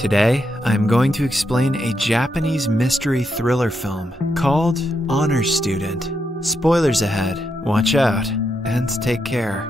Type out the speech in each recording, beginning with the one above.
Today, I'm going to explain a Japanese mystery thriller film called Honor Student. Spoilers ahead, watch out, and take care.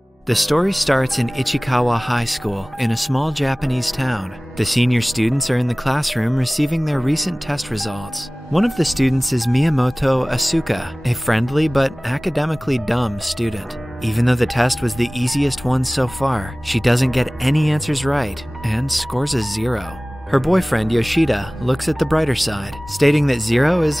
The story starts in Ichikawa High School in a small Japanese town. The senior students are in the classroom receiving their recent test results. One of the students is Miyamoto Asuka, a friendly but academically dumb student. Even though the test was the easiest one so far, she doesn't get any answers right and scores a zero. Her boyfriend, Yoshida, looks at the brighter side, stating that zero is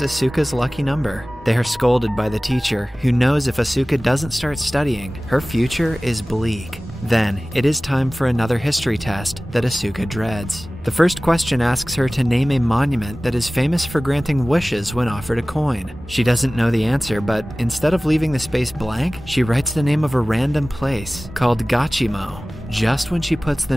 Asuka's lucky number. They are scolded by the teacher, who knows if Asuka doesn't start studying, her future is bleak. Then, it is time for another history test that Asuka dreads. The first question asks her to name a monument that is famous for granting wishes when offered a coin. She doesn't know the answer, but instead of leaving the space blank, she writes the name of a random place called Gachimo. Just when she puts the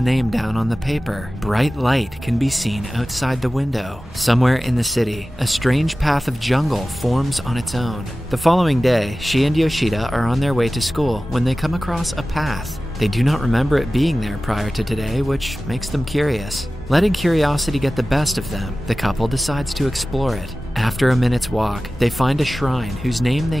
name down on the paper, bright light can be seen outside the window. Somewhere in the city, a strange path of jungle forms on its own. The following day, she and Yoshida are on their way to school when they come across a path. They do not remember it being there prior to today, which makes them curious. Letting curiosity get the best of them, the couple decides to explore it. After a minute's walk, they find a shrine whose name they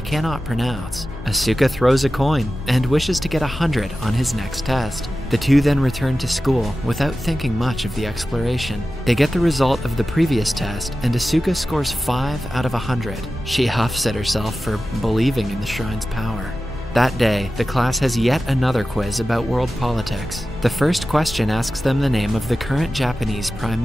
cannot pronounce. Asuka throws a coin and wishes to get a hundred on his next test. The two then return to school without thinking much of the exploration. They get the result of the previous test, and Asuka scores 5 out of a 100. She huffs at herself for believing in the shrine's power. That day, the class has yet another quiz about world politics. The first question asks them the name of the current Japanese prime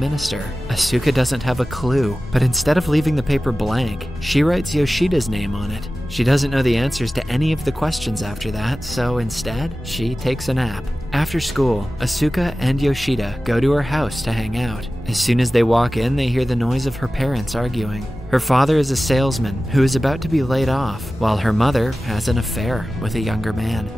minister. Asuka doesn't have a clue, but instead of leaving the paper blank, she writes Yoshida's name on it. She doesn't know the answers to any of the questions after that, so instead, she takes a nap. After school, Asuka and Yoshida go to her house to hang out. As soon as they walk in, they hear the noise of her parents arguing. Her father is a salesman who is about to be laid off, while her mother has an affair with a younger man.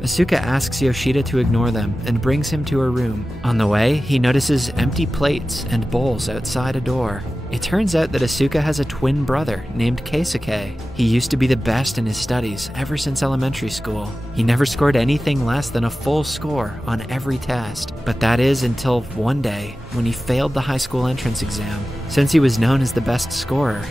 Asuka asks Yoshida to ignore them and brings him to her room. On the way, he notices empty plates and bowls outside a door. It turns out that Asuka has a twin brother named Keisuke. He used to be the best in his studies ever since elementary school. He never scored anything less than a full score on every test, but that is until one day when he failed the high school entrance exam. Since he was known as the best scorer,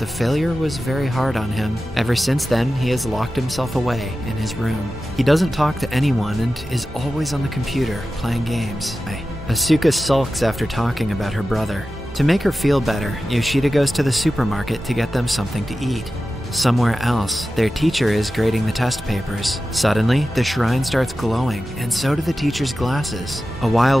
the failure was very hard on him. Ever since then, he has locked himself away in his room. He doesn't talk to anyone and is always on the computer playing games. Asuka sulks after talking about her brother. To make her feel better, Yoshida goes to the supermarket to get them something to eat. Somewhere else, their teacher is grading the test papers. Suddenly, the shrine starts glowing, and so do the teacher's glasses. A while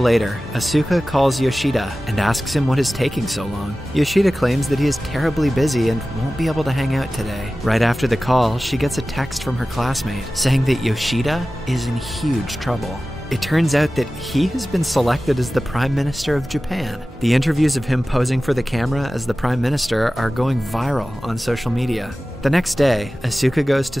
later, Asuka calls Yoshida and asks him what is taking so long. Yoshida claims that he is terribly busy and won't be able to hang out today. Right after the call, she gets a text from her classmate saying that Yoshida is in huge trouble. It turns out that he has been selected as the Prime Minister of Japan. The interviews of him posing for the camera as the Prime Minister are going viral on social media. The next day, Asuka goes to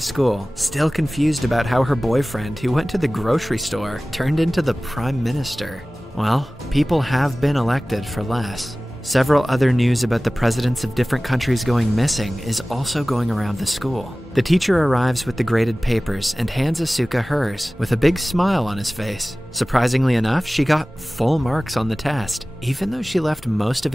school, still confused about how her boyfriend, who went to the grocery store, turned into the Prime Minister. Well, people have been elected for less. Several other news about the presidents of different countries going missing is also going around the school. The teacher arrives with the graded papers and hands Asuka hers with a big smile on his face. Surprisingly enough, she got full marks on the test, even though she left most of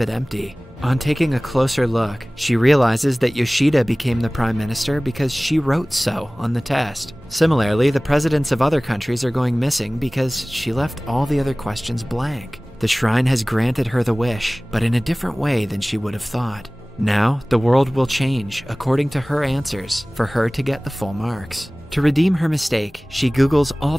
it empty. On taking a closer look, she realizes that Yoshida became the prime minister because she wrote so on the test. Similarly, the presidents of other countries are going missing because she left all the other questions blank. The shrine has granted her the wish, but in a different way than she would have thought. Now, the world will change according to her answers for her to get the full marks. To redeem her mistake, she Googles all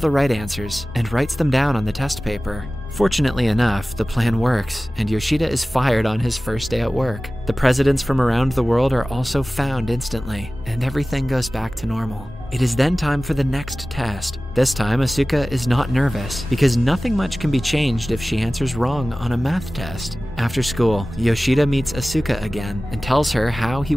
the right answers and writes them down on the test paper. Fortunately enough, the plan works, and Yoshida is fired on his first day at work. The presidents from around the world are also found instantly, and everything goes back to normal. It is then time for the next test. This time, Asuka is not nervous because nothing much can be changed if she answers wrong on a math test. After school, Yoshida meets Asuka again and tells her how he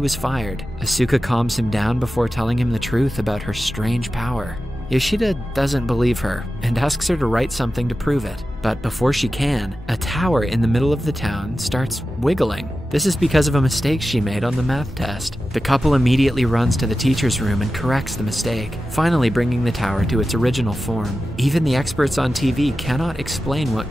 was fired. Asuka calms him down before telling him the truth about her strange power. Yoshida doesn't believe her and asks her to write something to prove it. But before she can, a tower in the middle of the town starts wiggling. This is because of a mistake she made on the math test. The couple immediately runs to the teacher's room and corrects the mistake, finally bringing the tower to its original form. Even the experts on TV cannot explain what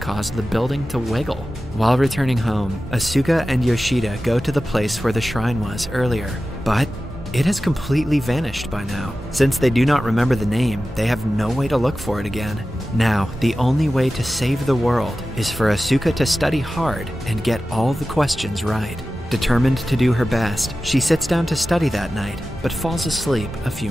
caused the building to wiggle. While returning home, Asuka and Yoshida go to the place where the shrine was earlier. But it has completely vanished by now. Since they do not remember the name, they have no way to look for it again. Now, the only way to save the world is for Asuka to study hard and get all the questions right. Determined to do her best, she sits down to study that night, but falls asleep a few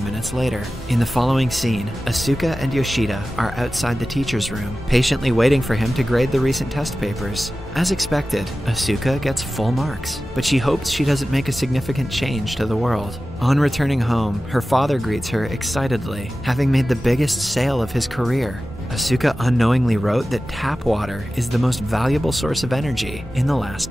minutes later. In the following scene, Asuka and Yoshida are outside the teacher's room, patiently waiting for him to grade the recent test papers. As expected, Asuka gets full marks, but she hopes she doesn't make a significant change to the world. On returning home, her father greets her excitedly, having made the biggest sale of his career. Asuka unknowingly wrote that tap water is the most valuable source of energy in the last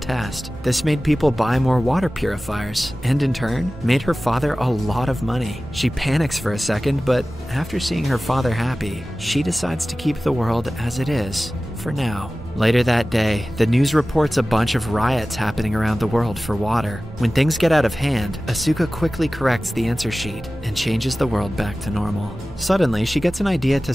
test. This made people buy more water purifiers, and in turn, made her father a lot of money. She panics for a second, but after seeing her father happy, she decides to keep the world as it is, for now. Later that day, the news reports a bunch of riots happening around the world for water. When things get out of hand, Asuka quickly corrects the answer sheet and changes the world back to normal. Suddenly, she gets an idea to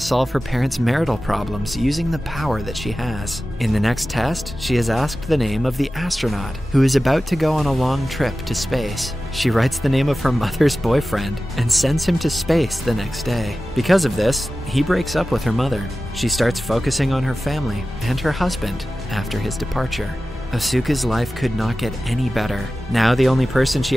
solve her parents' marital problems using the power that she has. In the next test, she is asked the name of the astronaut who is about to go on a long trip to space. She writes the name of her mother's boyfriend and sends him to space the next day. Because of this, he breaks up with her mother. She starts focusing on her family and her husband after his departure. Asuka's life could not get any better. Now the only person she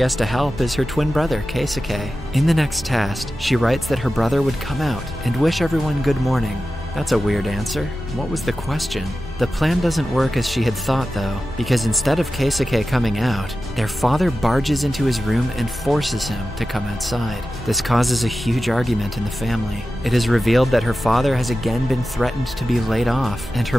has to help is her twin brother, Keisuke. In the next test, she writes that her brother would come out and wish everyone good morning. That's a weird answer. What was the question? The plan doesn't work as she had thought, though, because instead of Keisuke coming out, their father barges into his room and forces him to come outside. This causes a huge argument in the family. It is revealed that her father has again been threatened to be laid off, and her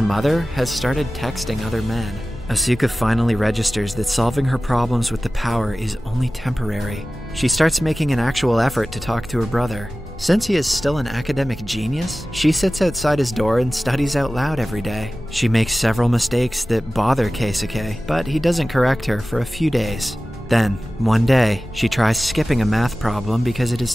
mother has started texting other men. Asuka finally registers that solving her problems with the power is only temporary. She starts making an actual effort to talk to her brother. Since he is still an academic genius, she sits outside his door and studies out loud every day. She makes several mistakes that bother Keisuke, but he doesn't correct her for a few days. Then, one day, she tries skipping a math problem because it is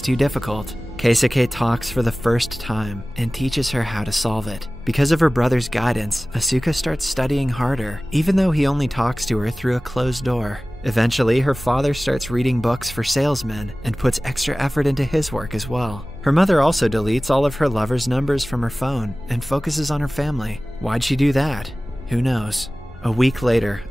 too difficult. Keisuke talks for the first time and teaches her how to solve it. Because of her brother's guidance, Asuka starts studying harder, even though he only talks to her through a closed door. Eventually, her father starts reading books for salesmen and puts extra effort into his work as well. Her mother also deletes all of her lover's numbers from her phone and focuses on her family. Why'd she do that? Who knows? A week later,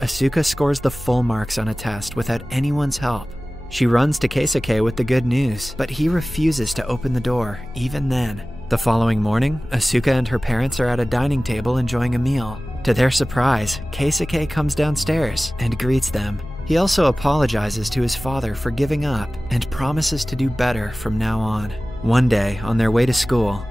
Asuka scores the full marks on a test without anyone's help. She runs to Keisuke with the good news, but he refuses to open the door, even then. The following morning, Asuka and her parents are at a dining table enjoying a meal. To their surprise, Keisuke comes downstairs and greets them. He also apologizes to his father for giving up and promises to do better from now on. One day, on their way to school,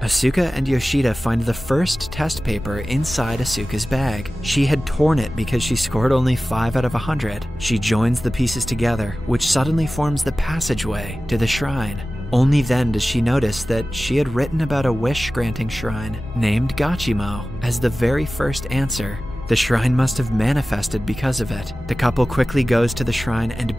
Asuka and Yoshida find the first test paper inside Asuka's bag. She had torn it because she scored only 5 out of 100. She joins the pieces together, which suddenly forms the passageway to the shrine. Only then does she notice that she had written about a wish granting shrine named Gachimo as the very first answer the shrine must have manifested because of it. The couple quickly goes to the shrine and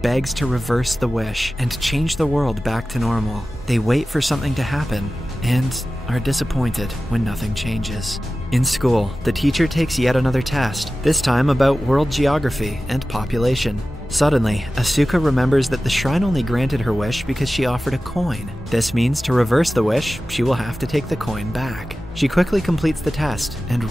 begs to reverse the wish and change the world back to normal. They wait for something to happen and are disappointed when nothing changes. In school, the teacher takes yet another test, this time about world geography and population. Suddenly, Asuka remembers that the shrine only granted her wish because she offered a coin. This means to reverse the wish, she will have to take the coin back. She quickly completes the test and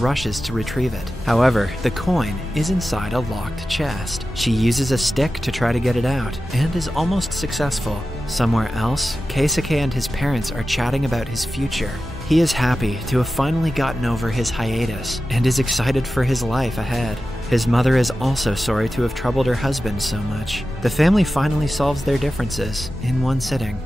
rushes to retrieve it. However, the coin is inside a locked chest. She uses a stick to try to get it out and is almost successful. Somewhere else, Keisuke and his parents are chatting about his future. He is happy to have finally gotten over his hiatus and is excited for his life ahead. His mother is also sorry to have troubled her husband so much. The family finally solves their differences in one sitting.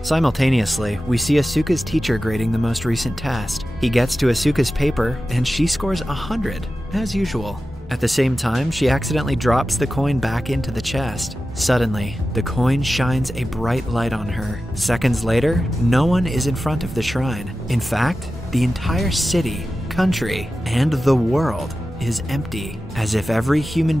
Simultaneously, we see Asuka's teacher grading the most recent test. He gets to Asuka's paper, and she scores 100, as usual. At the same time, she accidentally drops the coin back into the chest. Suddenly, the coin shines a bright light on her. Seconds later, no one is in front of the shrine. In fact, the entire city, country, and the world is empty, as if every human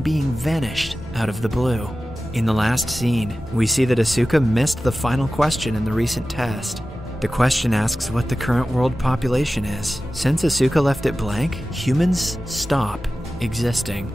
being vanished out of the blue. In the last scene, we see that Asuka missed the final question in the recent test. The question asks what the current world population is. Since Asuka left it blank, humans stop existing.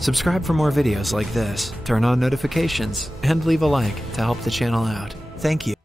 Subscribe for more videos like this, turn on notifications, and leave a like to help the channel out. Thank you.